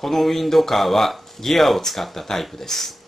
このウィンドカーはギアを使ったタイプです。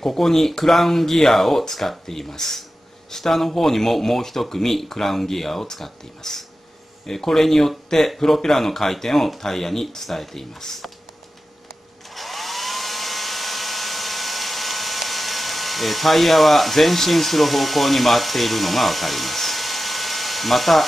ここにクラウンギアを使っています。下の方にももう一組クラウンギアを使っています。これによってプロペラの回転をタイヤに伝えています。タイヤは前進する方向に回っているのが分かります。また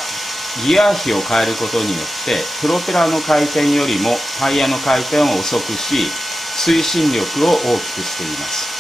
ギア比を変えることによってプロペラの回転よりもタイヤの回転を遅くし推進力を大きくしています。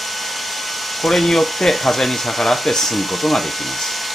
これによって風に逆らって進むことができます。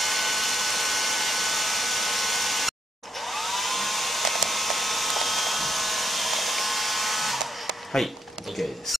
はい OK です。